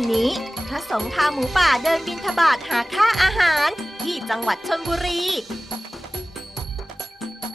วันนี้ พระสงฆ์พาหมูป่าเดินบินทบาทหาค่าอาหารที่จังหวัดชนบุรี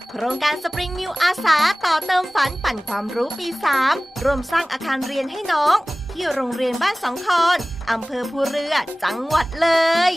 โครงการสปริงนิวอาสาต่อเติมฝันปั่นความรู้ปี 3 ร่วมสร้างอาคารเรียนให้น้อง ที่โรงเรียนบ้านสองคอนอำเภอภูเรือ จังหวัดเลย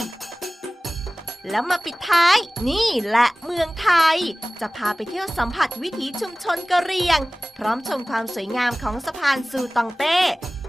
แล้วมาปิดท้าย นี่แหละเมืองไทย จะพาไปเที่ยวสัมผัสวิถีชุมชนกะเหรี่ยง พร้อมชมความสวยงามของสะพานซูตองเต้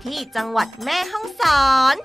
ที่จังหวัดแม่ฮ่องสอน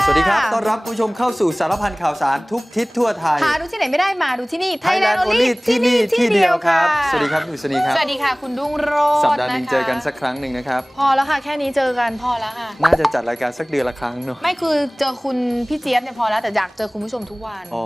สดีค่ะสวัสดีครับ ต้อนรับผู้ชมเข้าสู่สารพันข่าวสารทุกทิศทั่วไทย หาดูที่ไหนไม่ได้มาดูที่นี่ Thailand Thailand Only Only ที่นี่ที่เดียวครับะสวัสดีครับอุศนีครับ สวัสดีค่ะ คุณดุ้งโรจสัปดาห์หนะนึงคะเจอกันสักครั้งหนึ่งนะครับ พอแล้วค่ะ แค่นี้เจอกันพอแล้วค่ะ น่าจะจัดรายการสักเดือนละครั้งเนอะไม่คือเจอคุณพี่เจี๊ยบเนี่ยพอแล้วแต่อยากเจอคุณผู้ชมทุกวันอ๋อ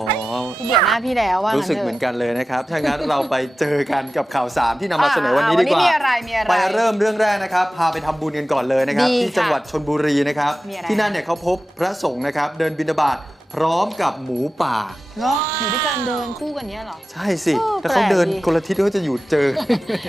พี่เบื่อหน้าพี่แล้วว่ารู้สึกถะเหมือนกันเลยนะครับ ถ้างั้นเราไปเจอกันกับข่าวสารที่นำมาเสนอวันนี้ดีกวันนี้ว่ามีอะไรมีอะไรไปเริ่มเรื่องแรกนะครับ พาไปทำบุญกันก่อนเลยนะครับ ดีที่จังหวัดชนบุรีนะครับ มีอะไร ที่นั่นเนี่ยเขาพบพระสงฆ์นะครับ เดินบิณฑบาตพร้อมกับหมูป่าเหรออยู่ด้วยกันเดินคู่กันเนี้ยเหรอ ใช่สิโอ้ถ้าเขาแปลกเดินดีคนละทิศเขาจะอยู่เจอ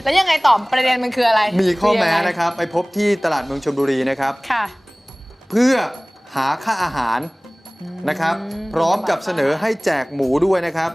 แล้วยังไงตอบประเด็นมันคืออะไรมีข้อแม้ยังไงนะครับ ไปพบที่ตลาดเมืองชลบุรีนะครับ ค่ะ เพื่อหาค่าอาหารนะครับ พร้อมกับเสนอให้แจกหมูด้วยนะครับ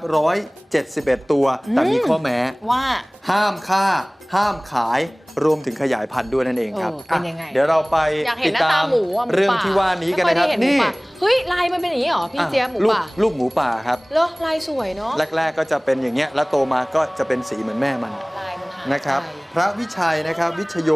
171 ตัว แต่มีข้อแม้ ว่า ห้ามฆ่า ห้ามขาย รวมถึงขยายพันธุ์ด้วยนั่นเองครับเออเป็นยังไง อะเดี๋ยวเราไปอยากเห็ตินดหน้าตาตามหมูอะหมูเรื่องป่าที่ว่านี้กันนะครับไม่อยได้เห็หมูนี่ป่าเฮ้ยลายมันเป็นอย่างนี้เหรอพี่เจี๊ยบหมูลูกป่าลูกหมูป่าครับ เหรอลายสวยเนาะแรก ๆ ก็จะเป็นอย่างเงี้ยแล้วโตมาก็จะเป็นสีเหมือนแม่มันลายมันหายนะครับไปพระวิชัยนะครับวิชโย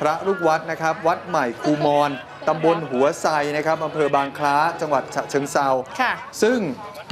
พระลูกวัดนะครับ วัดใหม่คูมอนตำบลหัวไซนะครับอำเภอบางคล้าจังหวัดฉะเชิงเซา ค่ะ ซึ่ง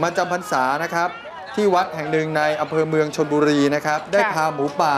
มาจำพรรษานะครับ ที่วัดแห่งหนึ่งในอำเภอเมืองชนบุรีนะครับ ได้พาหมูป่า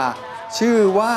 ชื่อว่า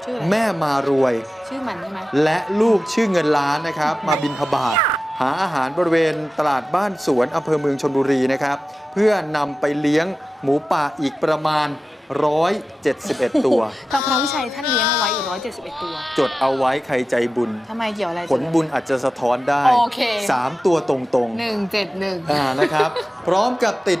ชื่ออะไรแม่มารวย ชื่อมันใช่ไหมและลูกชื่อเงินล้านนะครับ มาบินทบาทหาอาหารบริเวณตลาดบ้านสวนอำเภอเมืองชนบุรีนะครับ เพื่อนำไปเลี้ยงหมูป่าอีกประมาณ 171 ตัวทางพระวิชัยท่านเลี้ยงเอาไว้อยู่171 ตัวจดเอาไว้ใครใจบุญ ทำไมเกี่ยวอะไร ผลบุญอาจจะสะท้อนได้ โอเค 3 ตัวตรงๆหนึ่งเจ็ดหนึ่งอ่านะครับ พร้อมกับติด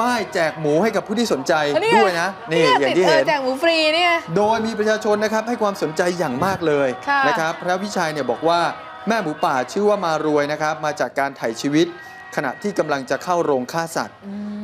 ป้ายแจกหมูให้กับผู้ที่สนใจอันนี้ไง ด้วยนะ นี่อย่างที่เห็น แจกหมูฟรีเนี่ย โดยมีประชาชนนะครับให้ความสนใจอย่างมากเลยค่ะนะครับพระวิชัยเนี่ยบอกว่าแม่หมูป่าชื่อว่ามารวยนะครับมาจากการไถ่ชีวิต ขณะที่กำลังจะเข้าโรงฆ่าสัตว์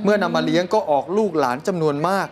เมื่อนำมาเลี้ยงก็ออกลูกหลานจำนวนมาก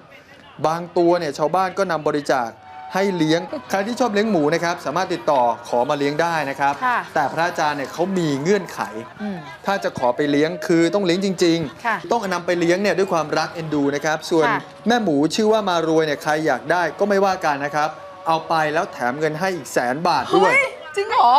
บางตัวเนี่ยชาวบ้านก็นำบริจาคให้เลี้ยงใครที่ชอบเลี้ยงหมูนะครับ สามารถติดต่อขอมาเลี้ยงได้นะครับค่ะแต่พระอาจารย์เนี่ยเขามีเงื่อนไขอืมถ้าจะขอไปเลี้ยงคือต้องเลี้ยงจริงค่ะๆต้องนำไปเลี้ยงเนี่ยด้วยความรักเอ็นดูนะครับ ส่วนค่ะแม่หมูชื่อว่ามารวยเนี่ยใครอยากได้ก็ไม่ว่ากันนะครับ เอาไปแล้วแถมเงินให้อีกแสนบาทด้วยเฮ้ย จริงเหรอ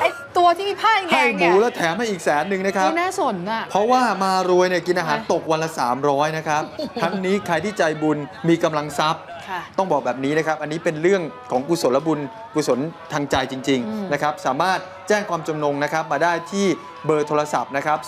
ไอตัวที่มีผ้าแดให้งหเนี่มูยแล้วแถมให้อีกแสนหนึ่งนะครับดูน่าสนอะ เพราะว่ามารวยเนี่ยกินอาหารค่ะตกวันละ 300 นะครับ ทั้งนี้ใครที่ใจบุญมีกำลังทรัพย์ ค่ะ ต้องบอกแบบนี้นะครับ อันนี้เป็นเรื่องของกุศลบุญกุศลทางใจจริง อืม ๆ นะครับ สามารถแจ้งความจำนงนะครับ มาได้ที่เบอร์โทรศัพท์นะครับ 096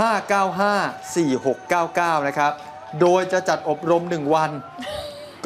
595 4699 นะครับ โดยจะจัดอบรม 1 วัน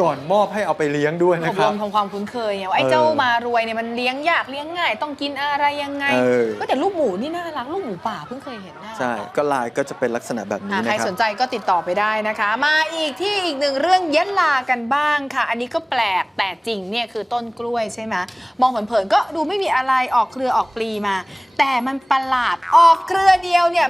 ก่อนมอบให้เอาไปเลี้ยงด้วยอนะบครรับ มทำความคุ้นเคยไงว่าไอ้เออเจ้ามารวยเนี่ยมันเลี้ยงยากเลี้ยงง่าย ต้องกินอะไรยังไงเออ ก็แต่ลูกหมูนี่น่ารักลูกหมูป่าเพิ่งเคยเห็นหน้าใช่ ก็ลายก็จะเป็นลักษณะแบบนี้อะนะใครครัสบนใจก็ติดต่อไปได้นะคะ มาอีกที่อีกหนึ่งเรื่องยะลากันบ้างค่ะ อันนี้ก็แปลกแต่จริงเนี่ยคือต้นกล้วยใช่ไหมมองเผินๆก็ดูไม่มีอะไรออกเครือออกปลีมา แต่มันประหลาดออกเครือเดียวเนี่ย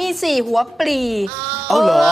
มีสี่หัวปลี เอาเหรอ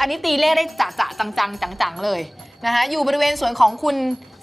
อันนี้ตีเลขได้จะจะจังจังจังจังๆเลย นะคะอยู่บริเวณสวนของคุณ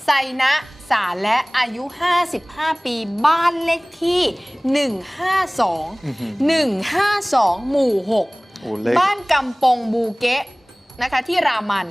ไซนะสารและอายุ 55 ปี บ้านเลขที่ 152 152 หมู่6โอ้เล็กบ้านกำปงบูเกะนะคะที่รามัน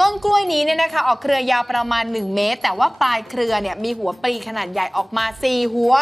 ต้นกล้วยนี้เนี่ยนะคะ ออกเครือยาวประมาณ 1 เมตร แต่ว่าปลายเครือเนี่ยมีหัวปลีขนาดใหญ่ออกมา4หัว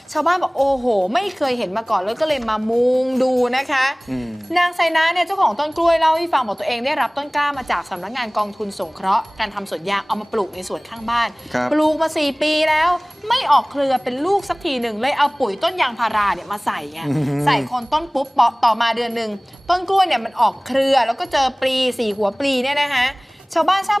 ชาวบ้านบอกโอ้โห ไม่เคยเห็นมาก่อนเลยก็เลยมามุงดูนะคะอืมนางไซนาเนี่ยเจ้าของต้นกล้วยเล่าให้ฟังบอกตัวเองได้รับต้นกล้ามาจากสำนักงานกองทุนสงเคราะห์การทำสวนยางเอามาปลูกในสวนข้างบ้านครับปลูกมา 4 ปีแล้ว ไม่ออกเครือเป็นลูกสักทีหนึ่งเลยเอาปุ๋ยต้นยางพาราเนี่ยมาใส่ไงอืมใส่โคนต้นปุ๊บปอต่อมาเดือนหนึ่งต้นกล้วยเนี่ยมันออกเครือแล้วก็เจอปลีสี่หัวปลีเนี่ยนะคะ ชาวบ้านทราบ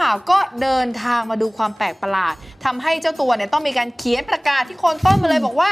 ข่าวก็เดินทางมาดูความแปลกประหลาดทำให้เจ้าตัวเนี่ยต้องมีการเขียนประกาศที่โคนต้นมาเลยบอกว่า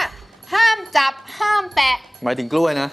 ห้ามจับห้ามแตะหมายถึงกล้วยนะ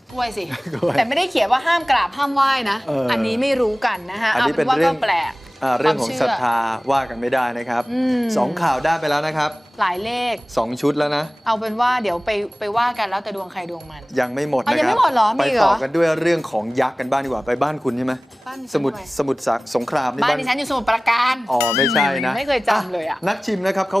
กล้วยสิกล้วยแต่ไม่ได้เขียนว่าห้ามกราบห้ามไหว้นะเอออัอันนี้ไม่รู้กันนะคะอันเอานี้เป็เป็นนว่าเรื่ก็องแปลก อ่าเรื่องของความศเชื่รัอทธาว่ากันไม่ได้นะครับอืม สองข่าวได้ไปแล้วนะครับหลายเลข สองชุดแล้วนะ เอาเป็นว่าเดี๋ยวไปไปว่ากันแล้วแต่ดวงใครดวงมัน ยังไม่หมดอะนะยังคไม่รับหมดเหรอมีไปเหรอ ต่อกันด้วยเรื่องของยักษ์กันบ้างดีกว่าไปบ้านคุณใช่ไหมบ้านสมุทรด้วยสมุทรสาสงครามนี่บ้านบ้านดิฉันอยู่สมุทรปราการ อ๋อไม่ใช่นะไม่เคยจำเลยอะนักชิมนะครับเขา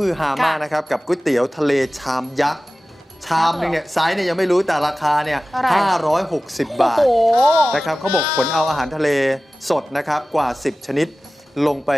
คือฮามากค่ะนะครับกับก๋วยเตี๋ยวทะเลชามยักษ์ชามหนึงเนี่ยไซส์เนี่ยยังไม่รู้แต่ราคาเนี่ยเท่าไหร่ 560 บาท โอ้โห นะครับเขาบอกขนเอาอาหารทะเลสดนะครับกว่า 10 ชนิด ลงไป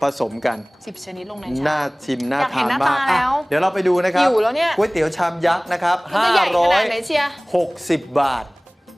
ผสมกัน สิบชนิดลงในน่าชามชิมน่าอยากเห็ทานนหน้ามาตากอะแล้วเดี๋ยวเราไปดูนะครับหิวแล้วเนี่ย ก๋วยเตี๋ยวชามยักษ์นะครับมันจะใหญ่ขนาดไหนเชียร์560 บาท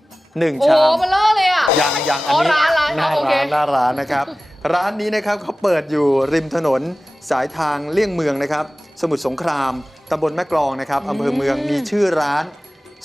1โอ้ชาโหมมันเลอะเลยอะยังยังอันอ๋อนี้ร้านร้านหน้าโอเค ร้านหน้าร้านนะครับ ร้านนี้นะครับเขาเปิดอยู่ริมถนนสายทางเลี่ยงเมืองนะครับ สมุทรสงครามตำบลแม่กลองนะครับอำเภอเมืองมีชื่อร้าน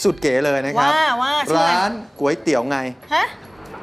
สุดเก๋เลยนะครับ ว่าว่าชื่ออะไร ร้านก๋วยเตี๋ยวไง ฮะ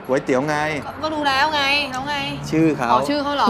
ก๋วยเตี๋ยวไงก็ก็รู้แล้วไงแล้วไงชื่อเขาอ๋อชื่อเขาเหรอ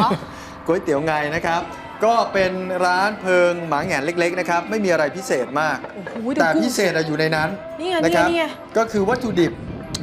ก๋วยเตี๋ยวไงนะครับ ก็เป็นร้านเพิงหมาแหงนเล็กๆนะครับ ไม่มีอะไรพิเศษมาก โอ้โหดูแต่กุ้งพิเศษอะอยู่ในนั้นนี่ไงนะครันี่ไงก็คือวัตถุดิบ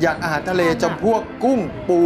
อย่างอาหารทะเลน่าจำพวกกุ้งปู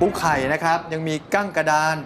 ปูไข่นะครับ ยังมีกั้งกระดาน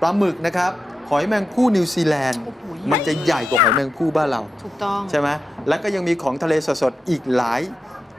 ปลาหมึกนะครับ หอยแมงผู้นิวซีแลนด์ โอ้โห มันจะใหญ่กว่าหอยแมงผู้บ้านเรา ถูกต้อง ใช่ไหมแล้วก็ยังมีของทะเลสดๆ อีกหลาย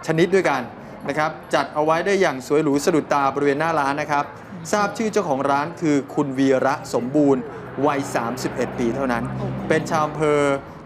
ชนิดด้วยกัน นะครับจัดเอาไว้ได้อย่างสวยหรูสะดุดตาบริเวณหน้าร้านนะครับ ทราบชื่อเจ้าของร้านคือคุณวีระสมบูรณ์วัย 31 ปีเท่านั้นโอ้โหเป็นชาวอำเภอ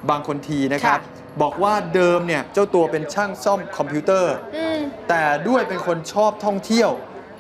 บางคนทีนะครับค่ะบอกว่าเดิมเนี่ยเจ้าตัวเป็นช่างซ่อมคอมพิวเตอร์อืมแต่ด้วยเป็นคนชอบท่องเที่ยว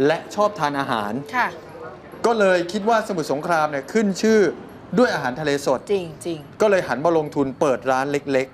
และชอบทานอาหารค่ะก็เลยคิดว่าสมุทรสงครามเนี่ยขึ้นชื่อด้วยอาหารทะเลสดจริงจริงก็เลยหันมาลงทุนเปิดร้านเล็ก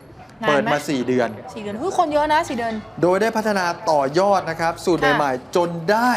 นานไหมๆเปิดมา 4 เดือน สี่เดือนเฮ้ยคนเยอะนะสี่เดือน โดยได้พัฒนาต่อยอดนะครับ สูตรค่ะ ใหม่ๆ จนได้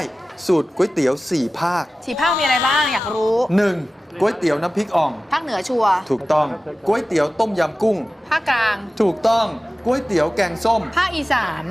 สูตรก๋วยเตี๋ยว 4 ภาค สี่ภาคมีอะไรบ้างอยากรู้ 1. ก๋วยเตี๋ยวน้ำพริกอ่อง ภาคเหนือชัวร์ถูกต้องก๋วยเตี๋ยวต้มยำกุ้ง ภาคกลาง ถูกต้องก๋วยเตี๋ยวแกงส้ม ภาคอีสาน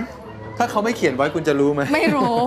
ถ้าเขาไม่เขียนไว้คุณจะรู้ไหมไม่รู้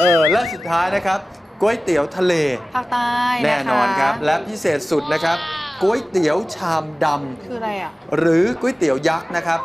เออและสุดท้ายนะครับก๋วยเตี๋ยวทะเล ภาคใต้ะคะแน่นอนครับ และพิเศษสุดนะครับ ก๋วยเตี๋ยวชามดคืออะไรอะำหรือก๋วยเตี๋ยวยักษ์นะครับ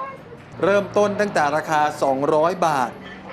เริ่มต้นตั้งแต่ราคา 200 บาท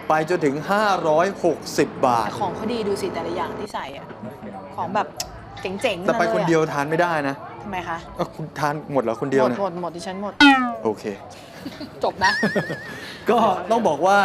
ไปจนถึง 560 บาท แต่ของเขาดีดูสิแต่ละอย่างที่ใส่อะ ของแบบเจ๋งๆแต่ไปทั้งคนลอะเดียวทานไม่ได้นะทำไมคะ เอ้าคุณทานหมดเหรอคนเดียวหมดเนี่ยหมดหมดดิฉันหมด โอเค จบนะ ก็ต้องบอกว่า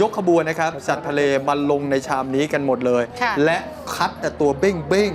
ยกขบวนนะครับ สัตว์ทะเลมาลงในชามนี้กันหมดเลย ค่ะ และคัดแต่ตัวเบ้งเบ้ง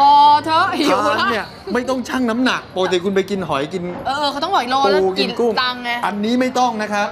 พอเถอะหิวทานแล้วเนี่ยไม่ต้องชั่งน้ำหนักปกติคุณไปกินหอยกินเออเขาต้องบอกโลแล้วปูกิกินนกุ้งตังค์ไง อันนี้ไม่ต้องนะครับ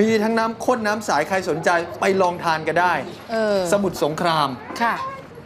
มีทั้งน้ำข้นน้ำสายใครสนใจไปลองทานกันได้ เออ สมุทรสงคราม ค่ะ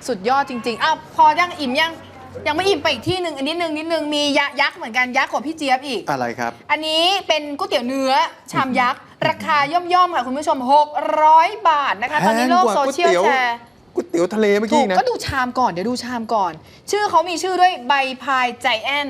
สุดยอดจริงๆ อ้าว พอยังอิ่มยัง ยังไม่อิ่มไปอีกที่หนึ่งอันนิดนึงนิดนึง มียะยักษ์เหมือนกันยักษ์กว่าพี่เจี๊ยบอีก อะไรครับ อันนี้เป็นก๋วยเตี๋ยวเนื้อ ชามยักษ์ ราคาย่อมๆค่ะคุณผู้ชม 600 บาทนะคะ ตอนนี้โลกโซเชียลแชร์ ก๋วยเตี๋ยวทะเลเมื่อถูกี้กนะ ก็ดูชามก่อนเดี๋ยวดูชามก่อน ชื่อเขามีชื่อด้วยใบพายใจแอน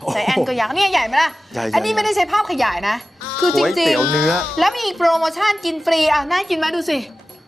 โอ้โหใจแอนก็ยักษ์เนี่ยใหญ่ไหมล่ะ ใหญ่ๆอันนี้ไม่ได้ใช้ภาพขยายนะ คือจก๋วยริงเตี๋ยวเนื้อๆแล้วมีอีกโปรโมชั่นกินฟรีอะน่ากินไหมดูสิ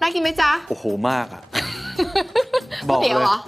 น่ากินไหมจ๊ะโอ้โหมากอะ บก๋วอยกเตี๋ยวเลยเหรอ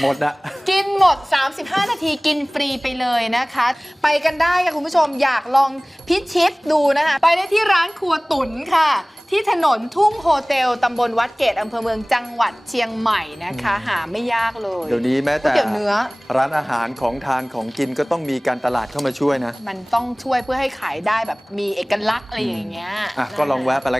หมดอะ กินหมด 35 นาทีกินฟรีไปเลยนะคะ ไปกันได้ค่ะคุณผู้ชมอยากลองพิชิตดูนะคะ ไปได้ที่ร้านครัวตุ๋นค่ะ ที่ถนนทุ่งโฮเทลตำบลวัดเกตอำเภอเมืองจังหวัดเชียงใหม่นะคะ หาไม่ยากเลยเดี๋ยวนี้แม้แต่ก๋วยเตี๋ยวเนื้อ ร้านอาหารของทานของกินก็ต้องมีการตลาดเข้ามาช่วยนะ มันต้องช่วยเพื่อให้ขายได้แบบมีเอกลักษณ์อะไรอย่างเงี้ยอะก็ลองแวะไปแล้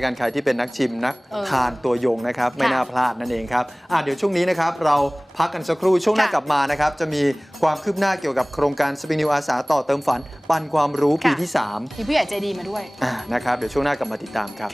วกันใครที่เป็นนักชิมนักเออทานตัวยงนะครับ ไม่ค่ะน่าพลาดนั่นเองครับอะเดี๋ยวช่วงนี้นะครับเราพักกันสักครู่ช่วงหน้าค่ะกลับมานะครับจะมีความคืบหน้าเกี่ยวกับโครงการสปรินิวอาสาต่อเติมฝันปันความรู้ปีค่ะที่มีผู้ใหญ่ใจดีมาด้วย3อะนะครับเดี๋ยวช่วงหน้ากลับมาติดตามครับ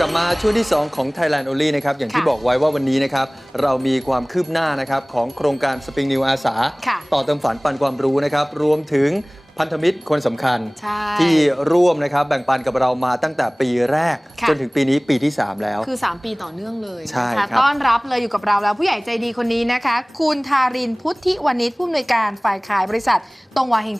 กลับมาช่วงที่ 2 ของ Thailand Only นะครับ อย่างที่ค่ะบอกไว้ว่าวันนี้นะครับ เรามีความคืบหน้านะครับ ของโครงการสปริงนิวอาสาค่ะต่อเติมฝันปันความรู้นะครับ รวมถึง พันธมิตรคนสำคัญใช่ที่ร่วมนะครับแบ่งปันกับเรามาตั้งแต่ปีแรกค่ะจนถึงปีนี้ปีที่ 3 แล้ว คือ 3 ปีต่อเนื่องเลยใช่นะคะครับต้อนรับเลยอยู่กับเราแล้วผู้ใหญ่ใจดีคนนี้นะคะ คุณทารินพุทธิวณิชผู้อำนวยการฝ่ายขายบริษัทตรงวาเฮง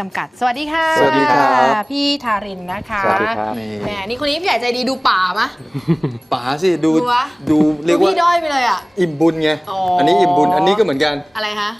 จำกัด สวัสดีค่ะสวัสดีครับพี่ทารินนะคะสวัสดีครับนี่แหมนี่คนนี้ผู้ใหญ่ใจดีดูป่ามะป๋าสิดูดูวะดูเรียกดูว่าพี่ด้อยไปเลยอะอิ่มบุญไงอ๋ออัอันนี้อิ่มบุญอันนี้ก็เหมือนกันอะไรคะ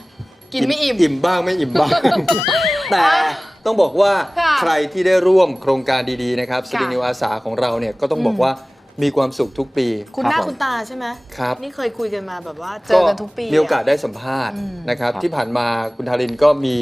กินไม่อิ่ม อิ่มบ้างไม่อิ่มบ้าง แต่ ต้องบอกว่าค่ะใครที่ได้ร่วมโครงการดีๆนะครับสค่ะตรีนิวอาสาของเราเนี่ยก็ต้องบอกอืมว่ามีความสุขทุกปีคุณหน้ารับผมคุณตาใช่ไหมครับ นี่เคยคุยกันมาแบบว่าเจอกันทุกปีมีโอกาสได้สัมภาษณ์อืม นะครับครับ ที่ผ่านมาคุณทารินก็มี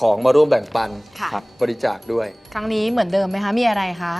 ของมาร่วมแบ่งปันค่ะ ครับ บริจาคด้วย ครั้งนี้เหมือนเดิมไหมคะ มีอะไรคะ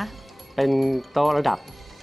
เป็นโต๊ะระดับ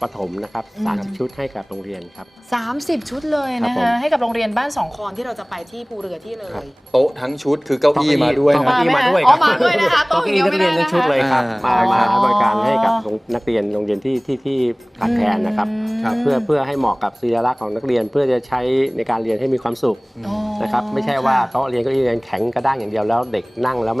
ประถมนะครับอืม สามชุดให้กับโรงเรียนครับ 30 ชุดเลยครันะบผมคะให้กับโรงเรียนบ้านสองคอนที่เราจะไปที่ภูเรือที่เลครับ ย โต๊ะทั้งชุดคือเก้าอี้มาด้วยเก้านะอี้มาด้วยอ๋อครับมาด้วยนะคะโต๊ะเก้าอี้นักเรียนทั้งชุดเลยครับอ่ามมาครับมาให้บริการให้กับโรงนักเรียนโรงเรียนที่ที่ที่ขาดแคลนนะครับ ครับ เพื่อเพื่อให้เหมาะกับศิลลักษณ์ของนักเรียนเพื่อจะใช้ในการเรียนให้มีความสุขอ๋อนะครับไม่ใช่ว่าค่ะโต๊ะเรียนเก็เรียนแข็งกระด้างอย่างเดียวแล้วเด็กนั่งแล้วไ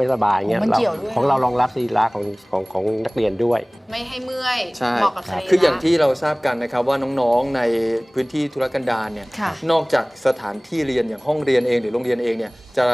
ม่สบายเงี้ยมันเราเกี่ยวด้วย ของเรารองรับศิลลักษณ์ของของของนักเรียนด้วย ไม่ให้เมื่อยใช่ เหมาะกับสรีระ คืออย่างที่เราทราบกันนะครับว่าน้องๆในพื้นที่ธุรกันดารเนี่ยค่ะนอกจากสถานที่เรียนอย่างห้องเรียนเองหรือโรงเรียนเองเนี่ยจะ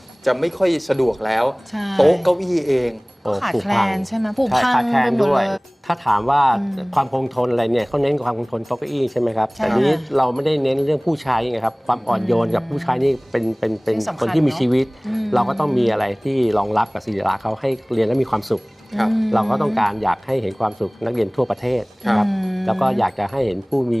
จะไม่ค่อยสะดวกแล้ว ใช่ โต๊ะเก้าอี้เองก็ขาดผุแคลพังนใช่ไหมผูกใช่พังขาดแคลนไปหมด้วย เลยถ้าถามว่าอืมความคงทนอะไรเนี่ยเขาเน้นความคงทนโต๊ะเก้าอี้ใช่ไหมครับ ใช่แต่นี้เราไม่ได้เน้นเรื่องผู้ใช้ไงครับ ความอ่อนโยนกับผู้ใช้นี่เป็นเป็นเป็นที่สำคัญคนที่มีเนอะชีวิตอืม เราก็ต้องมีอะไรที่รองรับกับศิลปะเขาให้เรียนแล้วมีความสุข ครับอืมเราก็ต้องการอยากให้เห็นความสุขนักเรียนทั่วประเทศนะครับอืมแล้วก็อยากจะให้เห็นผู้มี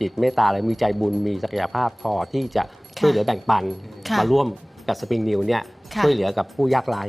จิตเมตตาและมีใจบุญมีศักยภาพพอที่จะช่วยเหลือแบ่งปันค่ะมาร่วมกับสปริงนิวเนี่ยค่ะช่วยเหลือกับผู้ยากไร้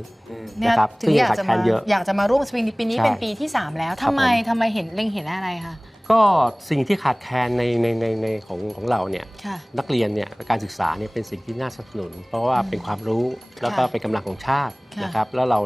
เนี่ยนะครับถึงอยากจะซึ่งยังขาดแคลมานเยอะอยากจะมาร่วมสปริงปีนี้ใช่เป็นปีที่ 3 แล้วครัทำบไมผมทำไมเห็นเล็งเห็นอะไรคะ ก็สิ่งที่ขาดแคลนในในในในของของเราเนี่ยค่ะนักเรียนเนี่ยการศึกษาเนี่ยเป็นสิ่งที่น่าสนับสนุน เพราะว่าเป็นความรู้แล้วก็เป็นกำลังของชาติค่ะ นะครับแล้วเรา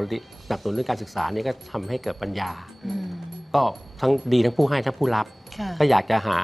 สนับสนุนเรื่องการศึกษาเนี่ยก็ทำให้เกิดปัญญา อืม ก็ทั้งดีทั้งผู้ให้ทั้งผู้รับค่ะก็อยากจะหา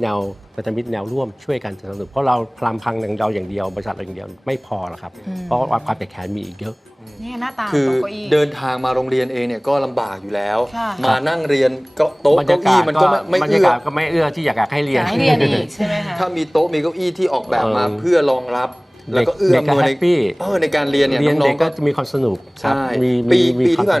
แนวพันธมิตรแนวร่วมช่วยกันสนับสนุนเพราะเราพลังพังอย่างเราอย่างเดียวบริษัทเราอย่างเดียวไม่พอหรอกครับอืมเพราะว่าความขาดแคลนมีอีกเยอะนี่หน้าตาคือโต๊ะเก้าอี้เดินทางมาโรงเรียนเองเนี่ยก็ลำบากอยู่แล้วค่ะมานั่งเรียนก็โต๊ะบรรเก้ายากาอี้ศมันก็ไม่ไม่บรรเอื้ยาอกาศก็ไม่เอื้อที่อยากให้เรีอยยานกให้เรียนอีกใช่ไหมคะถ้ามีโต๊ะมีเก้าอี้ที่ออกแบบมาเออเพื่อรองรับ แล้วก็เอื้อเด็กอำนวยก็ในแฮปปี้เออในการเรียนเนี่ยเรียนน้เด็อกงๆก็ก็จะมีความสนุกครับใช่มีปีมีปีควที่ผ่า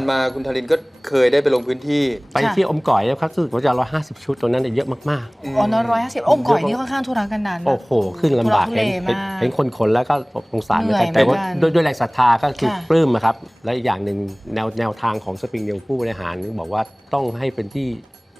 นมาคุณทารินก็เคยได้ไปลงพื้นที่ ไปที่อมก่อยแล้วครับรู้สึกว่าจะร้อยห้าสิบชุดตัวนั้นเยอะมากๆอ๋อน้อยร้อยห้าสิบโอ้มก่อยนี่ค่อนข้างทุรกันดารนะ โอ้โห ขึ้นลำบากทุลักทุเลเห็นเห็นมากเห็นคนขนแล้วก็สงสารเหมือนกันเหนื่อยแต่ว่าเหมือนกันด้วยด้วยแรงศรัทธาก็คือค่ะ ปลื้มอะครับ และอีกอย่างหนึ่งแนวแนวทางของสปริงนิวผู้บริหารบอกว่าต้องให้เป็นที่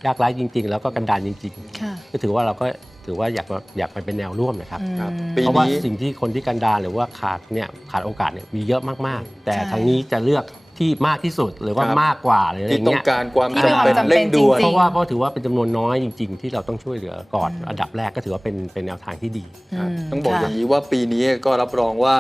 ยากไร้จริง ๆ แล้วก็กันดารจริง ค่ะ ๆ ก็ถือว่าเราก็ ถือว่าอยากอยากไปเป็นแนวร่วมนะครับ ครับอืมปีเพราะว่านี้ สิ่งที่คนที่กันดารหรือว่าขาดเนี่ยขาดโอกาสเนี่ยมีเยอะมากๆ แต่ใช่ ทางนี้จะเลือกที่มากที่สุดหรือว่าครับ มากกว่าหรืออะไรที่ต้อเงี้งย การความที่มีจำเป็นความจำเป็นเร่งด่วน จ เพริงราะว่าเพราะถือว่าเป็นจำนวนน้อยจริง ๆ ที่เราต้องช่วยเหลือก่อนอันดับแรกก็ถือว่าเป็นเป็นแนวทางที่ดี ครับมต้องบอกค่ะ อย่างนี้ว่าปีนี้ก็รับรองว่า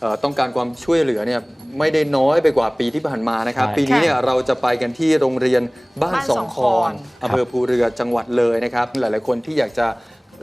เอ่อต้องการความช่วยเหลือเนี่ยไม่ได้น้อยไปกว่าปีที่ผ่านมานะครับ ใช่ปีนี้เนี่ยเราจะไปกันที่โรงเรียนบ้านบ้านสสอองงคคออนน อำเภอภูเรือจังหวัดเลยนะครับ หลายๆคนที่อยากจะ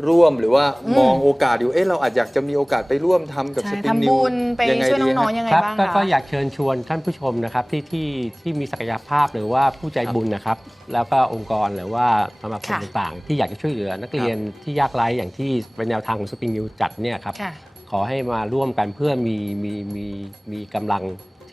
ร่วมหรือว่าอืมมองโอกาสอยู่ เอ๊ะเราอาจอยากจะมีโอกาสไปร่วมทำกับสใช่ปริงนิทำวบุญไปช่วยน้องๆ ฮะ ยังไงครับบ้างก็คะ ก็อยากเชิญชวนท่านผู้ชมนะครับที่ที่ที่มีศักยภาพหรือว่าผู้ใจบุญนะครับ แล้วก็องค์กรหรือว่าสมาคมค่ะ ต่างๆ ที่อยากจะช่วยเหลือนักเรียนที่ยากไร้อย่างที่เป็นแนวทางของสปริงนิวจัดเนี่ยครับ ค่ะ ขอให้มาร่วมกันเพื่อมีมีมีมีกำลัง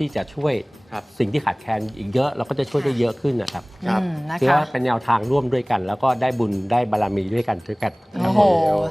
ที่จะช่วยครับสิ่งที่ขาดแคลนอีกเยอะเราก็จะช่วยได้เยอะขึ้นนะครับครับ อืมนะคือคะว่าเป็นแนวทางร่วมด้วยกัน แล้วก็ได้บุญได้บารมีด้วยกันด้วยกัน โอ้โห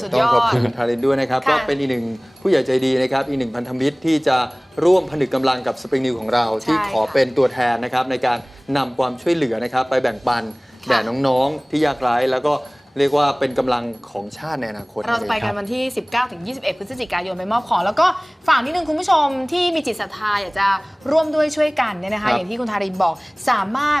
สุดต้อยงอขอบด คุณทารินด้วยนะครับค่ะ ก็เป็นอีกหนึ่งผู้ใหญ่ใจดีนะครับ อีกหนึ่งพันธมิตรที่จะร่วมผนึกกำลังกับสปริงนิวของเรา ที่ขอค่ะเป็นตัวแทนนะครับในการนำความช่วยเหลือนะครับ ไปแบ่งปันค่ะแด่น้องๆที่ยากไร้แล้วก็ เรียกว่าเป็นกำลังของชาติในอนาคตเราจะไปกันวันที่ 19 ถึง 21 พฤศจิกายนไปมอบของ แล้วก็ฝากนิดนึงคุณผู้ชมที่มีจิตศรัทธาอยากจะร่วมด้วยช่วยกันเนี่ยนะครัคะบอย่างที่คุณทารินบอกสามารถ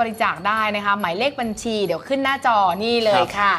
บริจาคได้นะคะ หมายเลขบัญชีเดี๋ยวขึ้นหน้าจอนี่เลยค่ะ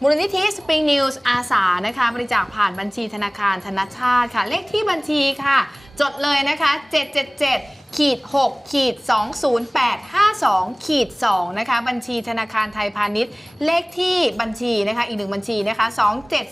มูลนิธิ Spring News อาสานะคะ บริจาคผ่านบัญชีธนาคารธนชาติค่ะ เลขที่บัญชีค่ะ จดเลยนะคะ 777ขีด6ขีด 20852ขีด2นะคะบัญชีธนาคารไทยพาณิชย์ เลขที่บัญชีนะคะอีกหนึ่งบัญชีนะคะ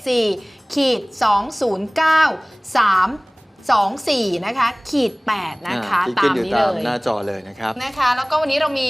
274ขีด209 3 24 นะคะ ขีด 8 นะคะที่ตาขึ้นมอยู่นี้ตาเลมยหน้าจอเลยนะครับนะคะ แล้วก็วันนี้เรามี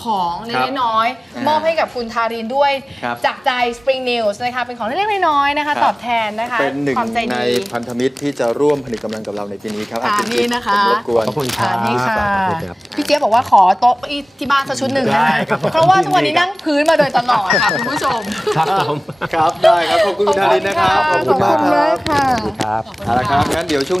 ของครับเล็กๆน้อยๆอ่ามอบให้กับคุณทารินด้วย ครับจากใจ Spring News นะคะเป็นของเล็กๆน้อยๆนะคะ ครับ ตอบแทนนะคะเป็นหนึ่งความใจในดี พันธมิตรที่จะร่วมผลิตกำลังกับเราในปีนี้ครับค่ะอ่ณนี่นะคะ ผมรบกวน ขอบคุณครับอ่านี่ค่ะ ขอบคุณครับ พี่เจี๊ยบบอกว่าขอโต๊ะเก้าอี้ที่บ้านสักชุดหนึ่งนะได้คะครับเพราะว่าทุกวันนี้นั่งพื้นมาโดยตลอดค่ะคุณผู้ชม ครับผมครับ ได้ครับ ขอบคุณคุณดารินนะครับขอบคุณมากคขอบคุณรัมาบกค่ะครับ เอาละครับงั้นเดี๋ยวช่วง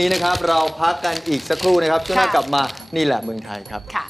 นี้นะครับ เราพักกันอีกสักครู่นะครับ ช่วงหน้าค่ะกลับมานี่แหละเมืองไทยครับ ค่ะ